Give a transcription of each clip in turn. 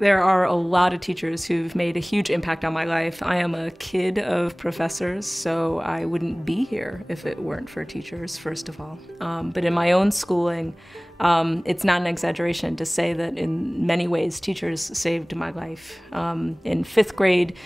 There are a lot of teachers who've made a huge impact on my life. I am a kid of professors, so I wouldn't be here if it weren't for teachers, first of all. Um, but in my own schooling, um, it's not an exaggeration to say that in many ways teachers saved my life. Um, in fifth grade,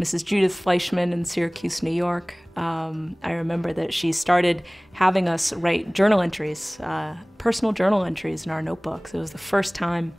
Mrs. Judith Fleischman in Syracuse, New York, um, I remember that she started having us write journal entries, uh, personal journal entries in our notebooks. It was the first time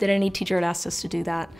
that any teacher had asked us to do that.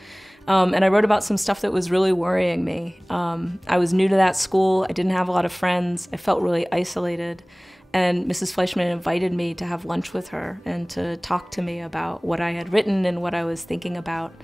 Um, and I wrote about some stuff that was really worrying me. Um, I was new to that school, I didn't have a lot of friends, I felt really isolated. And Mrs. Fleischman invited me to have lunch with her and to talk to me about what I had written and what I was thinking about.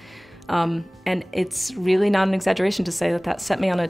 Um, and it's really not an exaggeration to say that that set me on a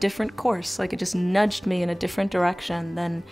different course. Like it just nudged me in a different direction than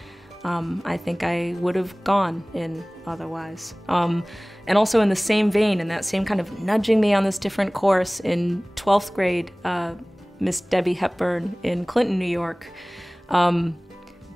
um, I think I would have gone in otherwise. Um, and also in the same vein, in that same kind of nudging me on this different course, in 12th grade, uh, Miss Debbie Hepburn in Clinton, New York, um,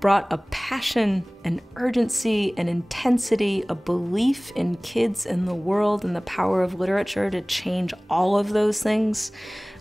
brought a passion, an urgency, an intensity, a belief in kids and the world and the power of literature to change all of those things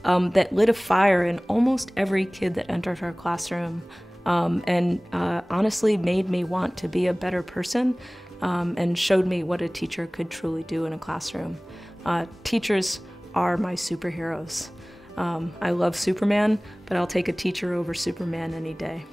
um, that lit a fire in almost every kid that entered her classroom um, and uh, honestly made me want to be a better person um, and showed me what a teacher could truly do in a classroom. Uh, teachers are my superheroes. Um, I love Superman, but I'll take a teacher over Superman any day.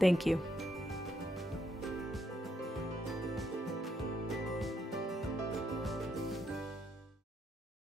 Thank you.